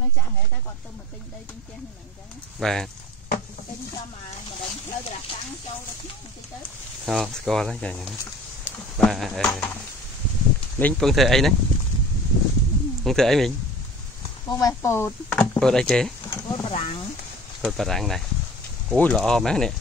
នឹងចាក់ហ្នឹងតែគាត់ទៅមកទិញដីទិញផ្ទះនេះហ្នឹងអញ្ចឹងបាទទិញតាមអាម្ដងផ្លូវកន្លះតាំងចូលទៅក្នុងបន្តិចទៅអូស្គាល់ហើយចាហ្នឹងបាទអឺមីងពងធ្វើអីហ្នឹងពងធ្វើអីមីងមកបេះពោតធ្វើអីគេពោតបារាំងធ្វើបារាំងដែរអូយល្អមែននេះ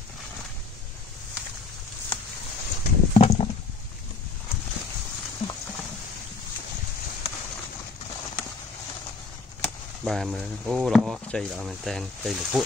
បាទមើលអូល្អជ័យល្អមែនតើជ័យលពួក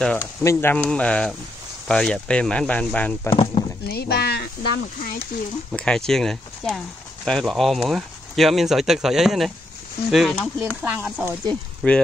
តើមីងដាំអឺបើរយៈពេលប្រហែលបានបានប៉ុណ្ណឹងហ្នឹងនេះបាដាំមួយខែជាងមួយខែជាងណាចាតែល្អហ្មងណាយើងអត់មានស្រោចទឹកស្រោចអីទេណាគឺខែហ្នឹងភ្លៀងខ្លាំងអត់ស្រួលទេវា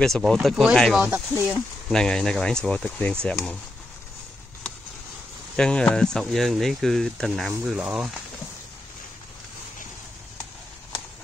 វាសបោទឹកគួខ្លួនយឯងសបោទឹកភ្លៀងហ្នឹងហើយនៅកន្លែងសបោទឹកភ្លៀងស្រាប់ហ្មងអញ្ចឹងអឺស្រុកយើងនេះគឺដំណាំគឺល្អ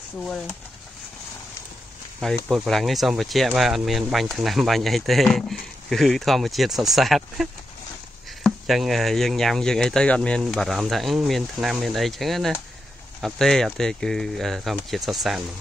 ស្រួល ហើយពោតប្រាំងនេះសូមបញ្ជាក់ว่าអត់មានបាញ់ថ្នាំបាញ់អីទេ គឺធម្មជាតិសុទ្ធសាធអញ្ចឹងអឺយើងញ៉ាំយើងអីទៅអត់មានបារម្ភថាអឺមានថ្នាំមានអីអញ្ចឹងណាអត់ទេអត់ទេគឺអឺធម្មជាតិសុទ្ធសាធហ្មង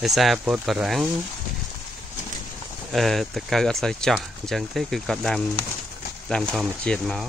ដោយសារពោតប្រាំងអឺតកៅអត់សូវចោះអញ្ចឹងទេគឺគាត់ដាំដាំធម្មជាតិមក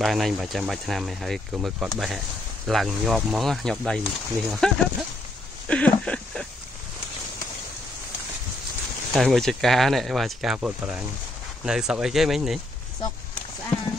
បានហើយមិនចាំបាច់ថ្នាំទេហើយគឺមើលគាត់បេះ ឡើងញាប់ហ្មងណាញាប់ដៃនេះមកហើយមួយចកានេះបាទចកាពោតប្រាំងនៅស្រុកអីគេមិញនេះស្អាង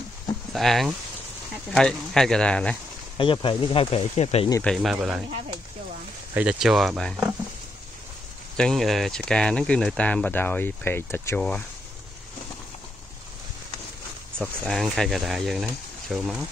ស្អាងហាត់ហើយខេត្តកណ្ដាលណាហើយយកព្រែកនេះគេហៅព្រែកគេព្រែកនេះព្រែកមកបើឡើយហៅប្រៃជួព្រែកតាជ័របាទអញ្ចឹងអឺចកាហ្នឹងគឺនៅតាមបដោយព្រែកតាជ័រស្រុកស្អាងខេត្តកណ្ដាលយើងណាចូលមក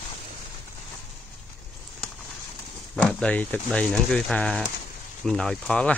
បាទ ដីទឹកដីហ្នឹងគឺថាអំណោយផលណា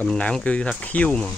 ដំណាំគឺថាខៀវហ្មង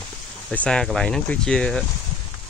ដោយសារកន្លែងហ្នឹងគឺជា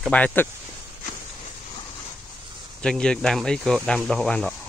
ក្បែរទឹកអញ្ចឹងយើងដាំអីក៏ដាំដុះបានល្អ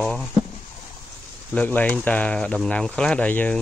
លើកលែងតែដំណាំខ្លះដែលយើង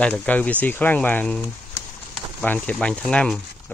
ដែលតកៅវាស៊ីខ្លាំងបានបានគេបាញ់ថ្នាំ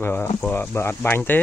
បើបើបើអត់បាញ់ទេ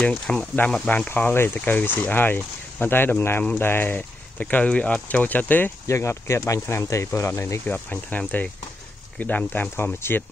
យើងធ្វើដាំអត់បានផលទេតកៅវាស៊ីអស់ហើយប៉ុន្តែដំណាំដែល តកៅវាអត់ចូលចិត្តទេយើងអត់គេអត់បាញ់ថ្នាំទេព្រោះរត់នៅនេះគឺអត់បាញ់ថ្នាំទេ គឺដាំតាមធម្មជាតិ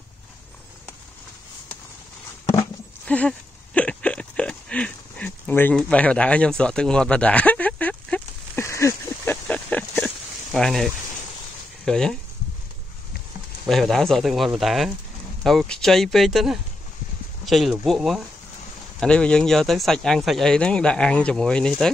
មិញបេះបដាខ្ញុំស្រក់ទឹកមាត់បដាបាទនេះឃើញទេបេះបដាស្រក់ទឹកមាត់បដាហើយខ្ចីពេកទៅណាខ្ចីលវក់មកអានេះវាយើងយកទៅសាច់អាំងសាច់អីហ្នឹងដាក់អាំងជាមួយនេះទៅ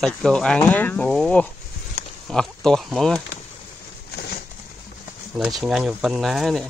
សាច់គោអាំងហ្នឹងអូអស់ទាស់ហ្មងណានៅឆ្ងាញ់ប៉ុណ្ណានេះ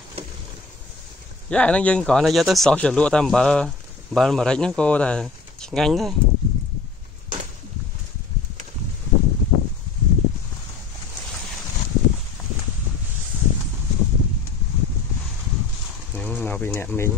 យ៉ាហ្នឹងយើងគ្រាន់តែយកទៅសោះជ្រលក់តាមអំបិលអំបិលម្រេចហ្នឹងក៏តែឆ្ងាញ់ដែរហ្នឹងមកពីអ្នកមីង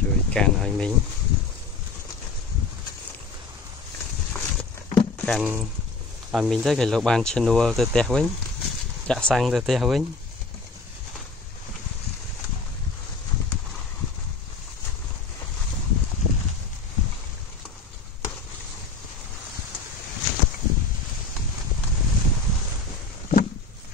ជួយកាន់ឲ្យមីង កាន់ឲ្យមីងទៅគេលោកបានឈ្នួលទៅផ្ទះវិញចាក់សាំងទៅផ្ទះវិញ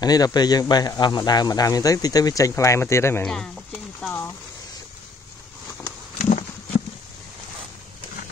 អានេះដល់ពេលយើងបេះអស់មួយដើមមួយដើមអញ្ចឹងទៅតិចទៅវាចេញផ្លែមកទៀតហើយមែនចាទេចេញ ត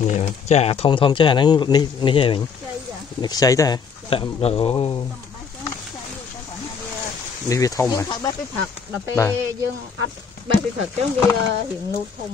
នេះមែនចាអាធំធំចាអាហ្នឹងនេះនេះឯងមិញជ័យចានេះខ្ចីតែតែអូតំបេះចឹងខ្ចីទៅគាត់ថាវានេះវាធំយើងហ៎ត្រូវបេះពីព្រឹកដល់ពេលបាទយើងអត់បេះពីព្រឹកចឹងវារៀងនូតធំ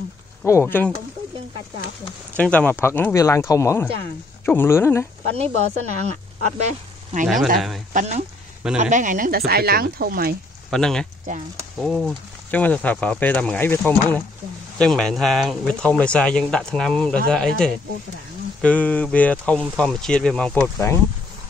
អូអញ្ចឹងធំទៅយើងកាច់ចោលខ្លួនអញ្ចឹងតែមកផឹកហ្នឹងវាឡើងធំហ្មងណាចាជុំលឿនណាស់ណាប៉ុន្តែនេះបើសិនណាអត់បេះថ្ងៃហ្នឹងណែតែណែប៉ុណ្ណឹងមិនហ្នឹងអត់បេះថ្ងៃហ្នឹងតែស្អែកឡើងធំហើយប៉ុណ្្នឹងហ៎ចាអូអញ្ចឹងមកថាប្រើពេលតែមួយថ្ងៃវាធំហ្មងណាចាអញ្ចឹងមិនមែនថាវាធំដោយសារយើងដាក់ថ្នាំដោយសារអីទេពោតប្រាំងគឺវាធំធម្មជាតិវាមកពោតប្រាំង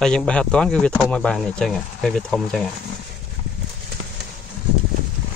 តែយើងបេះអត់តាន់គឺវាធំឲ្យបាននេះអញ្ចឹងហ៎ពេលវាធំអញ្ចឹងហ៎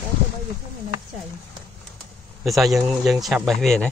ទៅទៅបីវាធំវានៅខ្ចីដោយសារយើងយើងឆាប់បេះវាណា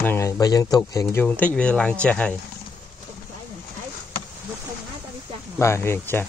ហ្នឹងហើយបើយើងទុករៀងយូរបន្តិចវាឡើងចាស់ហើយទុកស្អែកមិនស្អែកវាធំណាស់តែវាចាស់ណាស់បាទរៀងចាស់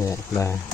នេះបាទ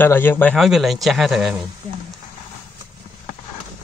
តែដល់យើងបេះហើយវាឡើងចាស់ហើយត្រូវហើយមិញចា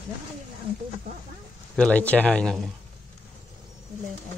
Đó, nó ăn tôi có đó. វាឡើងចាស់ហើយហ្នឹង Nó lên ở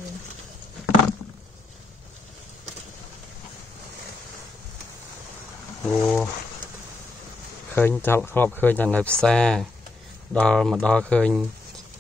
អូឃើញតល់ធ្លាប់ឃើញតែនៅផ្សារដល់មកដល់ឃើញ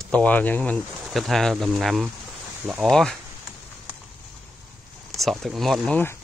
ផ្ទាល់អញ្ចឹងมันគិតថាដំណាំល្អសក់ទឹកមាត់ហ្មងណា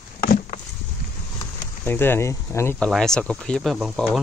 ឃើញទេអានេះអានេះបន្លែសុខភាពហ៎បងប្អូន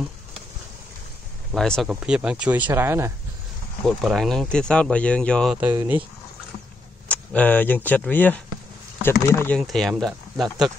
បន្លែសុខភាពបានជួយច្រើនណាពួកបារាំងហ្នឹងទៀតសោតបើយើងយកទៅនេះអឺយើងចិត្តវាចិត្តវាហើយយើងត្រាំដាក់ដាក់ទឹក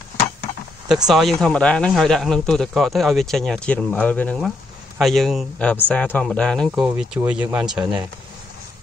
ទឹកសយើងធម្មតាហ្នឹងហើយដាក់ក្នុងទូទឹកកកទៅឲ្យវាចេញអាជាតិរំអិលវាហ្នឹងមកហើយយើងអឺភាសាធម្មតាហ្នឹងក៏វាជួយយើងបានច្រើនដែរ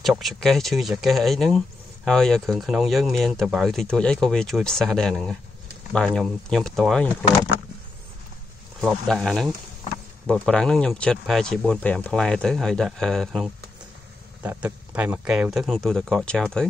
ចុកចកេះឈឺចកេះអីហ្នឹងហើយគ្រឿងក្នុងយើងមានតវ៉ៅតិចតួចអីក៏វាជួយផ្សះដែរហ្នឹងណាបាទខ្ញុំខ្ញុំផ្ទាល់ខ្ញុំធ្លាប់ ធ្លាប់ដាក់អាហ្នឹងបទប្រាំងហ្នឹងខ្ញុំចិត្តប្រហែលជា4 5ផ្លែទៅហើយដាក់អឺក្នុងដាក់ទឹកប្រហែលមួយកែវទៅក្នុងទូទឹកកកចោលទៅ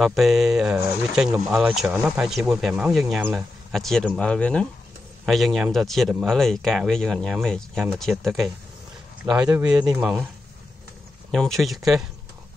ដល់ពេលអឺវាចេញលំអិលឲ្យច្រើនណាស់ប្រហែលជា4 5ម៉ោងយើងញ៉ាំទៅអាជាតិរំអិលវាហ្នឹងហើយយើងញ៉ាំតែជាតិរំអិលឯកាកវាយើងអត់ញ៉ាំទេញ៉ាំតែជាតិទឹកឯងដល់ហើយទៅវានេះហ្មងខ្ញុំជួយចកេះ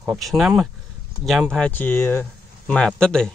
រាប់ឆ្នាំណាញ៉ាំប្រហែលជាមួយអាទិត្យទេ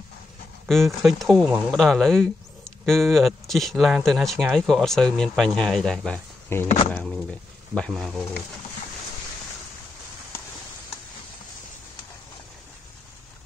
គឺឃើញធូរហ្មងមកដល់ឥឡូវ គឺជិះឡានទៅណាឆ្ងាយក៏អត់សូវមានបញ្ហាអីដែរបាទនេះនេះបាទមិញបេះមកអូ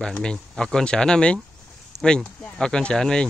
បាទមិញអរគុណច្រើនណាមិញមិញ Dạ, អរគុណច្រើនមិញ